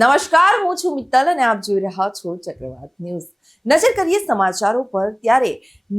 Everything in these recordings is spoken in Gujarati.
નમસ્કાર, હું છું મિત્તલ અને આપ જોઈ રહ્યા છો ચક્રવાત ન્યૂઝ. નજર કરીએ સમાચારો પર, ત્યારે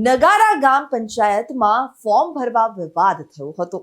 નગારા ગામ પંચાયતમાં ફોર્મ ભરવા વિવાદ થયો હતો.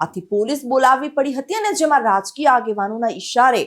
આથી પોલીસ બોલાવવી પડી હતી અને જેમાં રાજકીય આગેવાનોના ઈશારે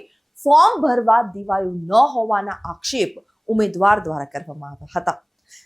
ફોર્મ ભરવા દિવાયું ન હોવાના આક્ષેપ ઉમેદવાર દ્વારા કરવામાં આવ્યા હતા.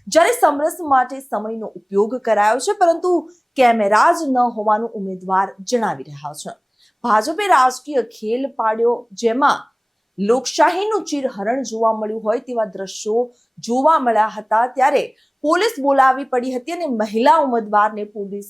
જ્યારે સમરસ માટે સમયનો ઉપયોગ કરાયો છે, પરંતુ કેમેરા જ ન હોવાનું ઉમેદવાર જણાવી રહ્યા છે. ભાજપે રાજકીય ખેલ પાડ્યો, જેમાં લોકશાહીનું ચીરહરણ જોવા મળ્યું હોય તેવા દ્રશ્યો જોવા મળ્યા હતા ત્યારે પોલીસ બોલાવી પડી હતી અને મહિલા ઉમેદવારને પોલીસ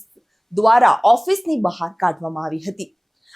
દ્વારા ઓફિસની બહાર કાઢવામાં આવી હતી.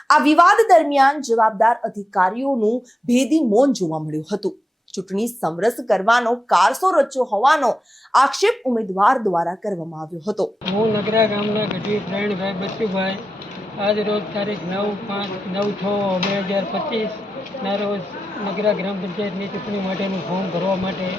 આ વિવાદ દરમિયાન જવાબદાર અધિકારીઓનું ભેદી મૌન જોવા મળ્યું હતું. ચૂંટણી સમરસ કરવાનો, કારસો રચ્યો હોવાનો આક્ષેપ ઉમેદવાર દ્વારા કરવામાં આવ્યો હતો. હું નગરા ગામના ગઢવી પ્રવીણભાઈ બચ્ચુભાઈ આજ રોજ તારીખ નવ પાંચ નવ છ બે હજાર પચીસના રોજ નગરા ગ્રામ પંચાયતની ચૂંટણી માટેનું ફોર્મ ભરવા માટે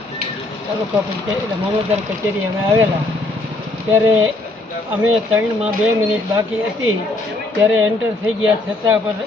તાલુકા પંચાયત એટલે મામલતદાર કચેરી અમે આવેલા. ત્યારે અમે ત્રણમાં બે મિનિટ બાકી હતી. ત્યારે એન્ટર થઈ ગયા છતાં પણ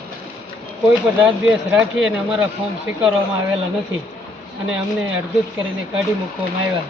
કોઈ પણ રાત દિવસ રાખી અને અમારા ફોર્મ સ્વીકારવામાં આવેલા નથી. અને અમને અડધૂત કરીને કાઢી મૂકવામાં આવ્યા.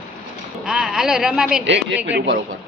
હા હાલો રમાબેન એક એક મિનિટ ઉપર ઉપર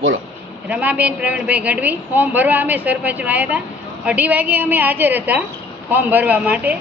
બોલો. રમાબેન, પ્રવીણભાઈ ગઢવી, ફોર્મ ભરવા અમે સરપંચમાં આવ્યા હતા. અઢી વાગે અમે હાજર હતા ફોર્મ ભરવા માટે.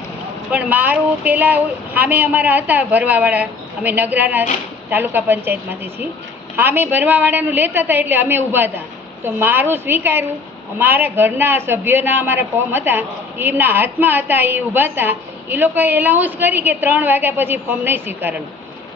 પણ મારું પહેલાં સામે અમારા હતા ભરવાવાળા. અમે નગરાના તાલુકા પંચાયતમાંથી છીએ. સામે ભરવાવાળાનું લેતા હતા એટલે અમે ઊભા હતા. તો મારું સ્વીકાર્યું. અમારા ઘરના સભ્યના અમારા ફોર્મ હતા, એમના હાથમાં હતા, એ ઊભા હતા. એ લોકોએ એલાઉન્સ કરી કે ત્રણ વાગ્યા પછી ફોર્મ નહીં સ્વીકારવાનું.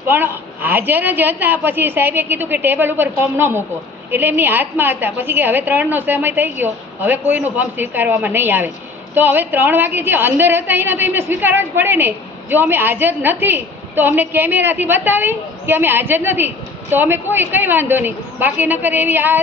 પણ હાજર જ હતા. પછી સાહેબે કીધું કે ટેબલ ઉપર ફોર્મ ન મૂકો. એટલે એમની હાથમાં હતા. પછી કે હવે ત્રણનો સમય થઈ ગયો. હવે કોઈનું ફોર્મ સ્વીકારવામાં નહીં આવે. તો હવે ત્રણ વાગે જે અંદર હતા એના તો એમને સ્વીકારવા જ પડે ને. જો અમે હાજર નથી, તો અમને કેમેરાથી બતાવી કે અમે હાજર નથી, તો અમે કોઈ, કંઈ વાંધો નહીં. બાકી નકર એવી આ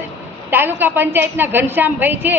તાલુકા પંચાયતના ઘનશ્યામભાઈ છે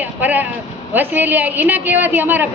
વસવેલિયા, એના કહેવાથી અમારા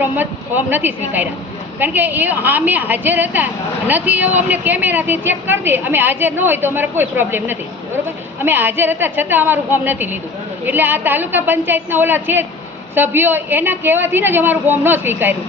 ફોર્મ નથી સ્વીકાર્યા. કારણ કે એ અમે હાજર હતા, નથી એવું અમને કેમેરાથી ચેક કરી દે. અમે હાજર ન હોય તો અમારે કોઈ પ્રોબ્લેમ નથી. બરોબર? અમે હાજર હતા છતાં અમારું ફોર્મ નથી લીધું. એટલે આ તાલુકા પંચાયતના ઓલા છે સભ્યો, એના કહેવાથી જ અમારું ફોર્મ ન સ્વીકાર્યું.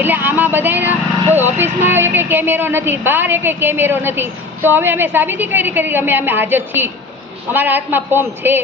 એટલે આમાં બધાના કોઈ ઓફિસમાં એકે કેમેરો નથી, બહાર એકે કેમેરો નથી. તો હવે અમે સાબિતી કરી કરી અમે અમે હાજર છીએ. અમારા હાથમાં ફોર્મ છે.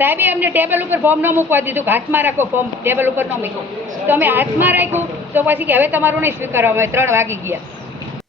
સાહેબે અમને ટેબલ ઉપર ફોર્મ ન મૂકવા દીધું હાથમાં રાખો ફોર્મ ટેબલ ઉપર ન મૂકો. તો અમે હાથમાં રાખ્યું. તો પછી હવે તમારું નહીં સ્વીકારવામાં ત્રણ વાગી ગયા.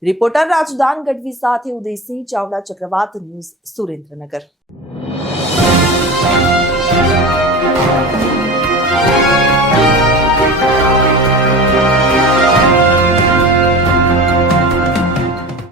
રિપોર્ટર રાજદાન ગઢવી સાથે ઉદયસિંહ ચાવડા ચક્રવાત ન્યૂઝ સુરેન્દ્રનગર.